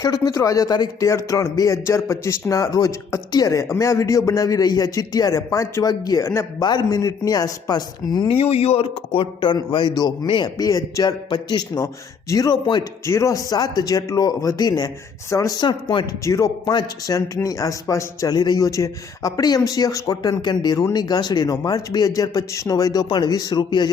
ખેડૂત મિત્રો, આજે તારીખ તેર ત્રણ બે હજાર પચીસના રોજ અત્યારે અમે આ વીડિયો બનાવી રહ્યા છીએ ત્યારે પાંચ વાગ્યે અને બાર મિનિટની આસપાસ ન્યૂયોર્ક કોટન વાયદો મે બે હજાર પચીસનો ઝીરો પોઈન્ટ ઝીરો સાત જેટલો વધીને સડસઠ પોઈન્ટ ઝીરો પાંચ સેન્ટની આસપાસ ચાલી રહ્યો છે. આપણી એમસીએક્સ કોટન કેન્ડી રૂની ગાંસડીનો માર્ચ બે હજાર પચીસનો વાયદો પણ વીસ રૂપિયા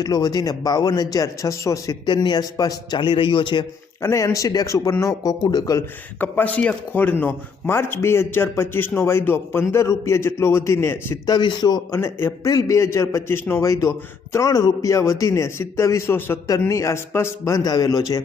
જેટલો વધીને બાવન હજાર છસો સિત્તેરની આસપાસ ચાલી રહ્યો છે. અને એનસીડેક્સ ઉપરનો કોકુડકલ કપાસિયા ખોળનો માર્ચ બે હજાર પચીસનો વાયદો પંદર રૂપિયા જેટલો વધીને સિત્તાવીસો અને એપ્રિલ બે હજાર પચીસનો વાયદો ત્રણ રૂપિયા વધીને સિત્તાવીસો સત્તરની આસપાસ બંધ આવેલો છે.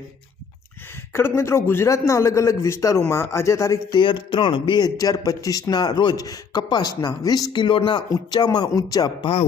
ખેડૂત મિત્રો, ગુજરાતના અલગ અલગ વિસ્તારોમાં આજે તારીખ તેર ત્રણ બે હજાર પચીસના રોજ કપાસના વીસ કિલોના ઊંચામાં ઊંચા ભાવ,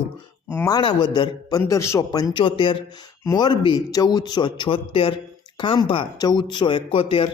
માણાવદર પંદરસો પંચોતેર, મોરબી ચૌદસો છોતેર ખાંભા ચૌદસો એકોતેર,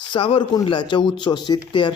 સાવરકુંડલા ચૌદસો સિત્તેર,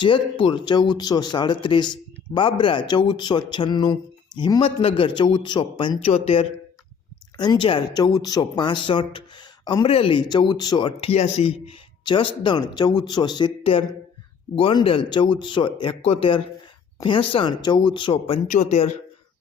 જેતપુર ચૌદસો સાડત્રીસ, બાબરા ચૌદસો છન્નું, હિંમતનગર ચૌદસો પંચોતેર, અંજાર ચૌદસો પાસઠ, અમરેલી ચૌદસો અઠ્યાસી, જસદણ ચૌદસો સિત્તેર, ગોંડલ ચૌદસો એકોતેર, ભેંસાણ ચૌદસો પંચોતેર,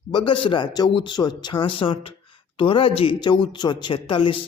બગસરા ચૌદસો છાસઠ, ધોરાજી ચૌદસો છેતાલીસ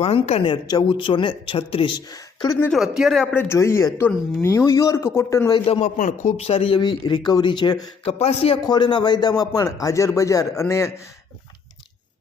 વાંકાનેર, ચૌદસો ને છત્રીસ. ખેડૂત મિત્રો, અત્યારે આપણે જોઈએ તો ન્યૂયોર્ક કોટન વાયદામાં પણ ખૂબ સારી એવી રિકવરી છે. કપાસિયા ખોળના વાયદામાં પણ હાજર બજાર અને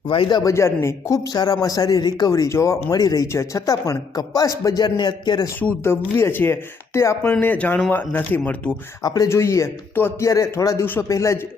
વાયદા બજારની ખૂબ સારામાં સારી રિકવરી જોવા મળી રહી છે. છતાં પણ કપાસ બજારને અત્યારે શું દ્રવ્ય છે તે આપણને જાણવા નથી મળતું. આપણે જોઈએ તો અત્યારે થોડા દિવસો પહેલાં જ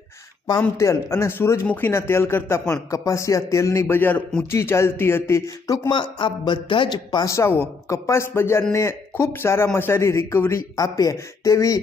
પામ તેલ અને સૂરજમુખીના તેલ કરતાં પણ કપાસિયા તેલની બજાર ઊંચી ચાલતી હતી. ટૂંકમાં આ બધા જ પાસાઓ કપાસ બજારને ખૂબ સારામાં સારી રિકવરી આપે તેવી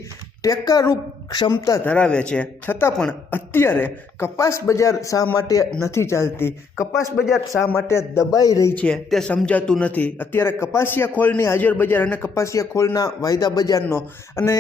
ટેકારૂપ ક્ષમતા ધરાવે છે. છતાં પણ અત્યારે કપાસ બજાર શા માટે નથી ચાલતી? કપાસ બજાર શા માટે દબાઈ રહી છે તે સમજાતું નથી. અત્યારે કપાસિયા ખોળની હાજર બજાર અને કપાસિયા ખોળના વાયદા બજારનો અને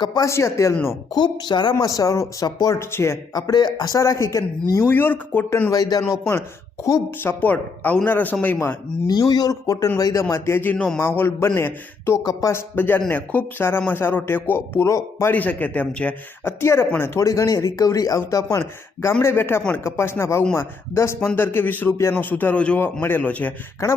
કપાસિયા તેલનો ખૂબ સારામાં સારો સપોર્ટ છે. આપણે આશા રાખી કે ન્યૂયોર્ક કોટન વાયદાનો પણ ખૂબ સપોર્ટ આવનારા સમયમાં ન્યૂયોર્ક કોટન વાયદામાં તેજીનો માહોલ બને તો કપાસ બજારને ખૂબ સારામાં સારો ટેકો પૂરો પાડી શકે તેમ છે. અત્યારે પણ થોડી ઘણી રિકવરી આવતા પણ ગામડે બેઠા પણ કપાસના ભાવમાં દસ, પંદર કે વીસ રૂપિયાનો સુધારો જોવા મળેલો છે. ઘણા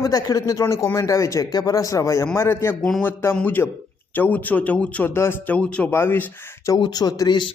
બધા ખેડૂત મિત્રોની કોમેન્ટ આવે છે કે પરાસરાભાઈ અમારે ત્યાં ગુણવત્તા મુજબ ચૌદસો ચૌદસો દસ, ચૌદસો બાવીસ, ચૌદસો ત્રીસ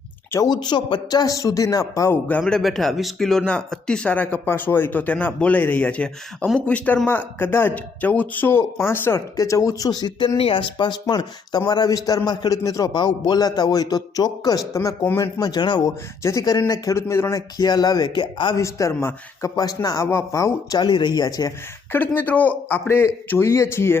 ચૌદસો પચાસ સુધીના ભાવ ગામડે બેઠા વીસ કિલોના અતિ સારા કપાસ હોય તો તેના બોલાઈ રહ્યા છે. અમુક વિસ્તારમાં કદાચ ચૌદસો પાસઠ કે ચૌદસો સિત્તેરની આસપાસ પણ તમારા વિસ્તારમાં ખેડૂત મિત્રો ભાવ બોલાતા હોય તો ચોક્કસ તમે કોમેન્ટમાં જણાવો. જેથી કરીને ખેડૂત મિત્રોને ખ્યાલ આવે કે આ વિસ્તારમાં કપાસના આવા ભાવ ચાલી રહ્યા છે. ખેડૂત મિત્રો, આપણે જોઈએ છીએ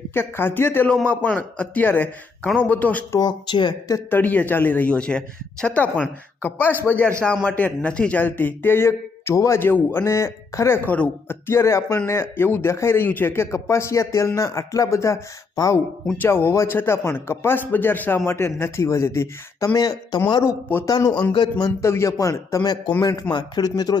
કે ખાદ્ય તેલોમાં પણ અત્યારે ઘણો બધો સ્ટોક છે તે તળિયે ચાલી રહ્યો છે. છતાં પણ કપાસ બજાર શા માટે નથી ચાલતી તે એક જોવા જેવું અને ખરેખરું અત્યારે આપણને એવું દેખાઈ રહ્યું છે કે કપાસિયા તેલના આટલા બધા ભાવ ઊંચા હોવા છતાં પણ કપાસ બજાર શા માટે નથી વધતી? તમે તમારું પોતાનું અંગત મંતવ્ય પણ તમે કોમેન્ટમાં ખેડૂત મિત્રો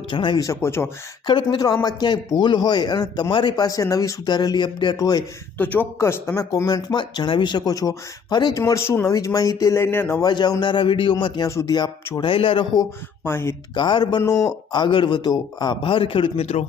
જણાવી શકો છો. ખેડૂત મિત્રો, આમાં ક્યાંય ભૂલ હોય અને તમારી પાસે નવી સુધારેલી અપડેટ હોય તો ચોક્કસ તમે કોમેન્ટમાં જણાવી શકો છો. ફરી જ મળશું નવી જ માહિતી લઈને. નવા જ આવનારા વિડીયોમાં ત્યાં સુધી આપ જોડાયેલા રહો. માહિતગાર બનો, આગળ વધો. આભાર ખેડૂત મિત્રો.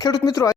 ખેડૂત મિત્રો